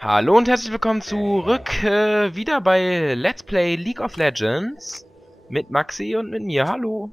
Hallo und herzlich willkommen zurück, äh, wieder bei Let's Play League of Legends mit Maxi und mit mir. Hallo.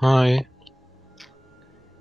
Hi.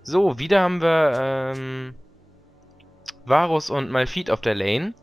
So, wieder haben wir ähm, Varus und Malfit auf der Lane.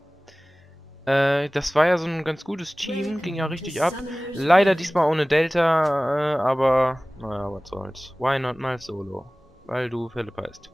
Äh, das war ja so ein ganz gutes Team, ging ja richtig ab. Leider diesmal ohne Delta, äh, aber naja, was soll's. Why not mal solo? Weil du Philipp heißt.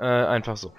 Äh, einfach so.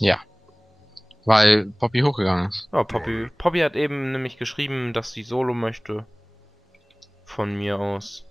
Ja. Weil Poppy hochgegangen ist. Ja, Poppy, Poppy hat eben nämlich geschrieben, dass sie Solo möchte. Von mir aus.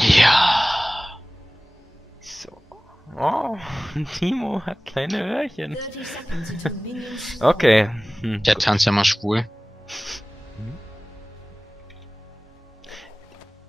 Ja. So. Oh, Timo hat kleine Öhrchen. Okay. Hm, Der tanzt ja mal schwul.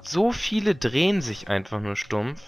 So viele drehen sich einfach nur stumpf.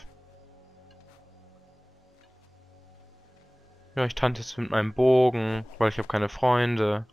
Ja, ich tanze jetzt mit meinem Bogen, weil ich habe keine Freunde.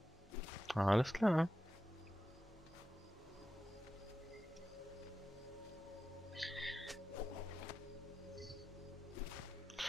Alles klar.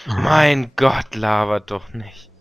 Mein Gott, labert doch nicht.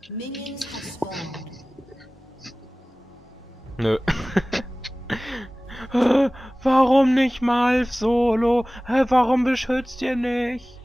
Nö. Warum nicht mal Solo? Warum beschützt ihr nicht?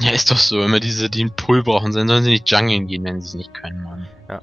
Ja, ist doch so. Immer diese, die einen Pull brauchen, dann sollen sie nicht jungeln gehen, wenn sie es nicht können, Mann. Ja.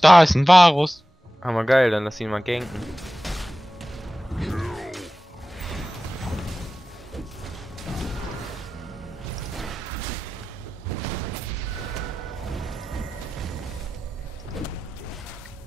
Da ist ein Varus. Hammer geil, dann lass ihn mal ganken.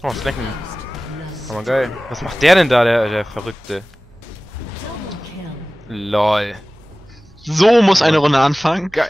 Oh, Slacken. Hammer geil. Was macht der denn da, der, der Verrückte? LOL. So muss eine Runde anfangen. Geil.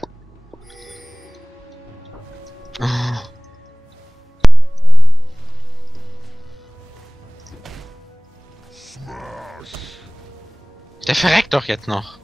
Der verreckt doch jetzt noch.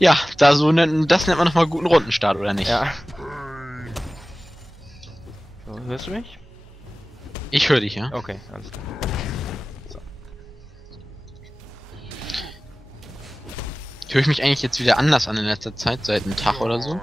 Ja, da so nennt, das nennt man nochmal guten Rundenstart, oder nicht? Ja. So, hörst du mich? Ich höre dich, ja. Okay, alles klar. Höre ich mich eigentlich jetzt wieder anders an in letzter Zeit, seit einem Tag oder so?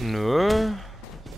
Nö.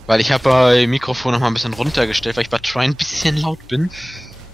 Weil ich habe bei Mikrofon noch mal ein bisschen runtergestellt, weil ich bei Try ein bisschen laut bin.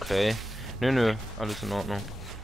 Okay. Nö, nö. Alles in Ordnung.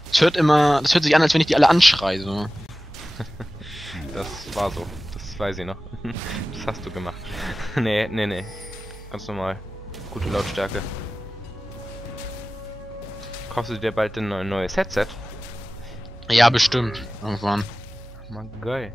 Das hört immer, das hört sich an, als wenn ich die alle anschreie, so. Das war so. Das weiß ich noch. Das hast du gemacht. nee, nee, nee. Ganz normal. Gute Lautstärke. Kaufst du dir bald ein neu- neues Headset? Ja, bestimmt. Irgendwann. Mal geil.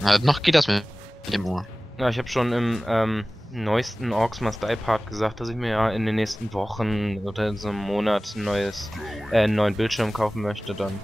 Na, noch geht das mit, dem Ohr. Ja, ich habe schon im ähm, neuesten Orcs Must Die Part gesagt, dass ich mir ja in den nächsten Wochen oder in so einem Monat ein neues, äh, einen neuen Bildschirm kaufen möchte, dann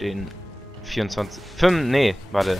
den 24, 5, nee, warte, äh,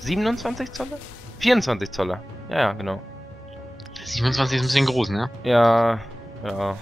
27 Zoller? 24 Zoller, ja, ja, genau. 27 ist ein bisschen groß, ne? Ja, ja,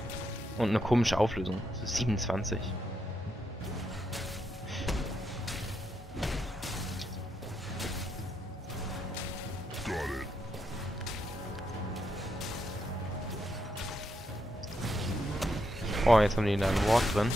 und eine komische Auflösung, das ist 27. Oh, jetzt haben die da ein Ward drin.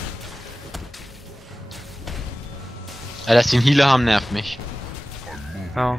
Ja, dass die einen Healer haben, nervt mich. Can.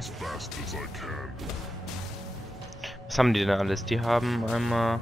Was haben die denn alles? Die haben einmal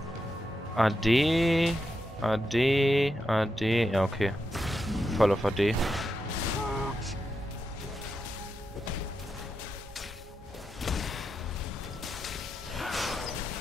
AD, AD, AD, ja okay. Voll auf AD.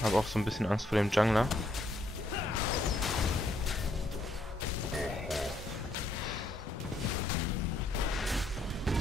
Habe auch so ein bisschen Angst vor dem Jungler.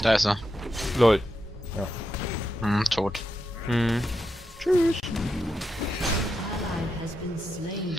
Da ist er. LOL. Hm, tot. Hm. Tschüss. Ally has been slain.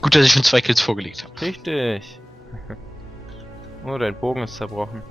Gut, dass ich schon zwei Kills vorgelegt habe. Richtig. oh, dein Bogen ist zerbrochen.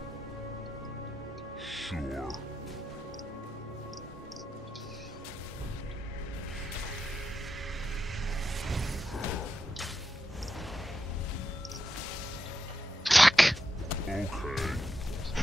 Sure.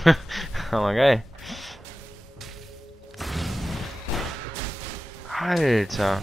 Hammer geil. Alter.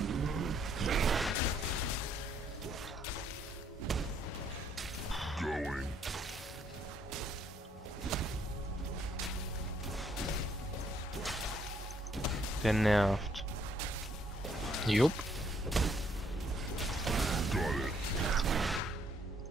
Der nervt. Jupp.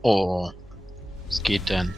Oh. Was geht denn?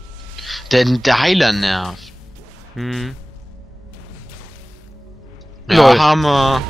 Denn der Heiler nervt. Hm. Ja, Lol. Hammer.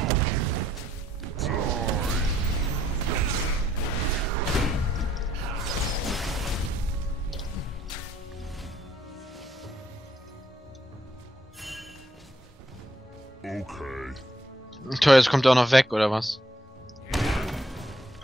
Okay. Toll, jetzt kommt er auch noch weg, oder was?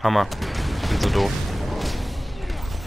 Hammer. Ich bin so doof.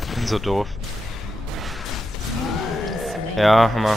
Ich bin so doof. Ja, Hammer.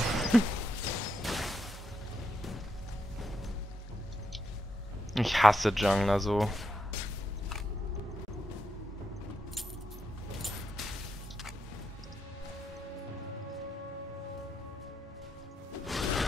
Ich hasse Jungler so.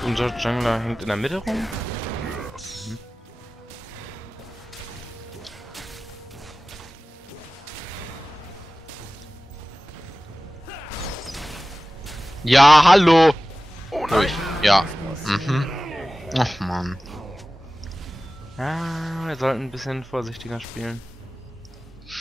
Unser Jungler hängt in der Mitte rum? Ja, hallo. Durch. Ja. Mhm. Ach man. Ah, wir sollten ein bisschen vorsichtiger spielen.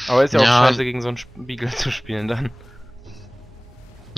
Aber ist ja, Ja. auch scheiße, gegen so einen Spiegel zu spielen dann.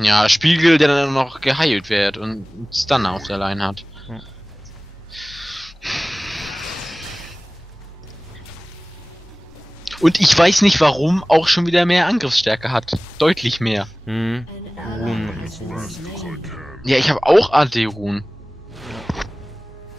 Ja, Spiegel, der dann noch geheilt wird und Stunner auf der Line hat. Ja. Und ich weiß nicht warum auch schon wieder mehr Angriffsstärke hat. Deutlich mehr. Hm. Ruhen, Ruhen. Ja, ich habe auch AD-Ruhen.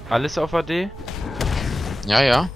Alles auf AD? Ja, ja.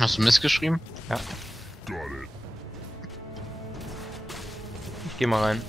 Hast du missgeschrieben? Got it. Ich geh mal rein.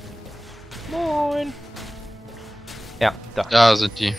Moin. Ja, da. Da sind die.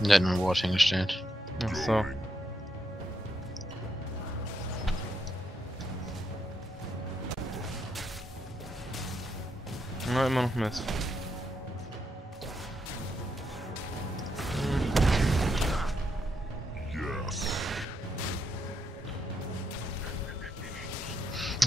Der hat einen Ward hingestellt. Ach so. Na, immer noch Mist.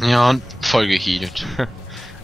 Ja, und voll gehealt.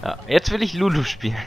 Ja, jetzt will ich Lulu spielen.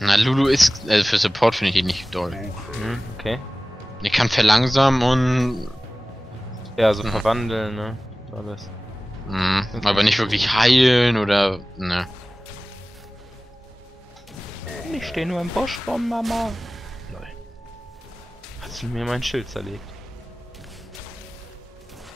Na, Lulu ist, also für Support finde ich ihn nicht doll. Okay. Hm, okay. Er kann verlangsamen und, Ja, so Mhm. verwandeln, ne? Alles. mh, aber nicht wirklich heilen oder, ne. Ich stehe nur im Busch rum, Mama. Lol. Hast du mir mein Schild zerlegt?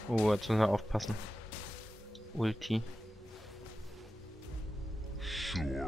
Oh, jetzt müssen wir aufpassen. Ulti. Sure.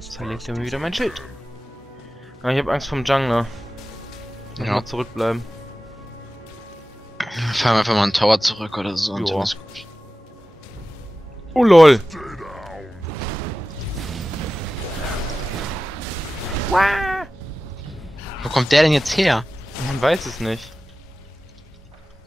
Zerlegt fast er mir wieder mein Schild. Aber ich habe Angst vom Jungler. Muss Ja. mal zurückbleiben. Fahren wir einfach mal einen Tower zurück oder so und dann ist gut. Oh lol. Wo kommt der denn jetzt her? Man weiß es nicht.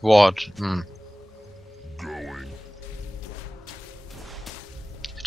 Ward, hm.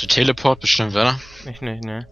Der Teleport bestimmt, oder? Ich nicht, ne?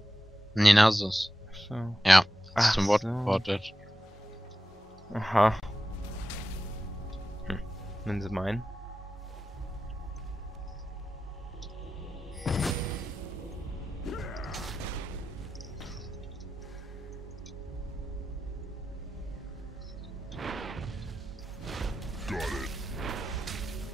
Nee, Nasus. So. Ja, Ach zum Wort so. geportet. Aha. Hm. Wenn sie meinen.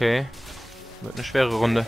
Okay. Wird eine schwere Runde.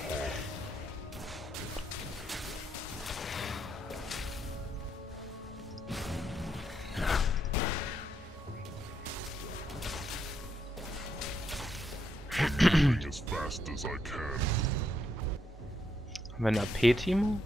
Wenn wir ein AP-Team?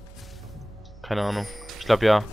Keine Ahnung. Ich glaube ja.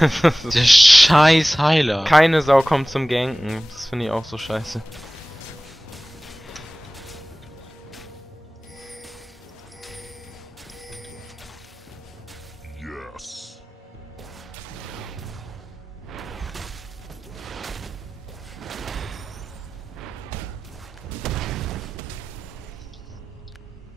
Der scheiß Heiler. Keine Sau kommt zum Ganken. Das finde ich auch so scheiße.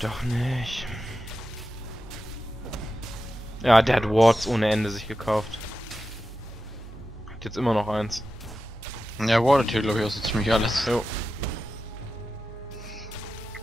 Doch nicht. Ja, der hat Wards ohne Ende sich gekauft. Hat jetzt immer noch eins. Ja, wartet hier, glaube ich, auch so ziemlich alles. Jo.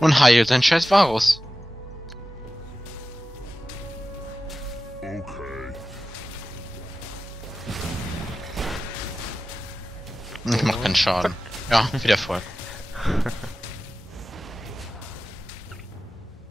Und heilt sein scheiß Varus. Okay. Ich mach keinen Schaden. Ja, wieder voll.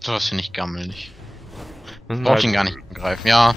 Sowas finde ich gammelig. Müssen wir, Brauch ich ihn halt, gar nicht angreifen. Ja,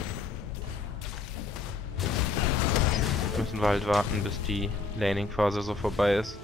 müssen wir halt warten, bis die Laning-Phase so vorbei ist.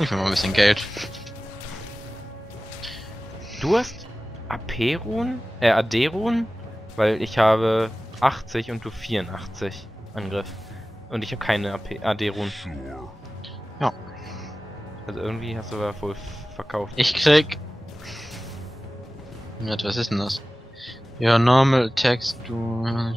ich will mal ein bisschen Geld. Du hast AP-Ruhen? Äh, AD-Ruhen? Weil ich habe 80 und du 84 Angriff. Und ich habe keine AD-Ruhen. Sure. Also irgendwie hast du aber wohl f- verkauft. Ich krieg. Was ist denn das? Ja, normal text du.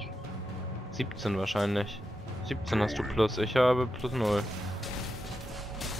17 wahrscheinlich. 17 hast du plus, ich habe plus 0.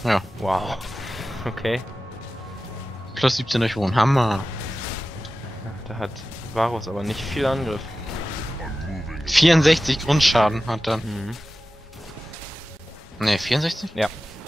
Ja. Wow. Okay. Plus 17 durch Wohn. Hammer. Ja, Da hat Varus aber nicht viel Angriff. 64 Grundschaden hat er. Mhm. Ne, 64?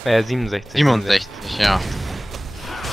Äh, 67. 67, ja.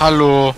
Hallo.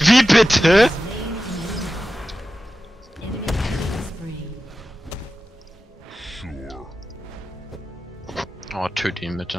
Wie bitte? Oh, töte ihn bitte.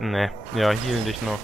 Ne, ja, heal dich noch.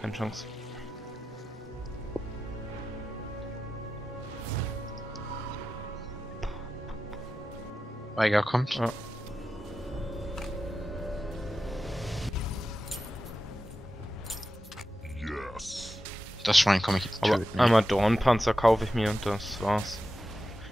Keine Chance. Weiger kommt. Ja. Yes. Das Schwein komme ich jetzt Aber töten. einmal Dornpanzer kaufe ich mir und das war's.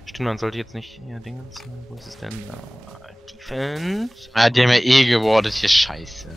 Stimmt, man sollte jetzt nicht hier Dingens. Wo ist es denn? Ah, Defense. Ah, die haben ja eh gewordet hier scheiße.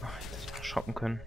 Ah, jetzt hätte ich mal shoppen können.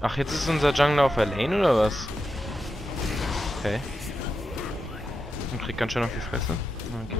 Ach, jetzt ist unser Jungler auf der Lane oder was? Okay. Und kriegt ganz schön auf die Fresse. Okay.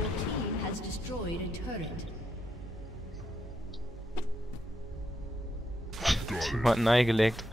Team hat ein Ei gelegt.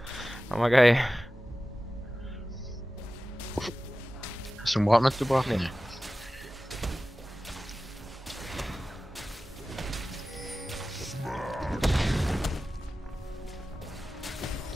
Aber geil. Hast du ein Wort mitgebracht? Nee.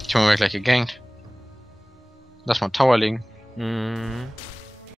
Ich habe mir gleich gegankt. Lass mal Tower legen. Mhm.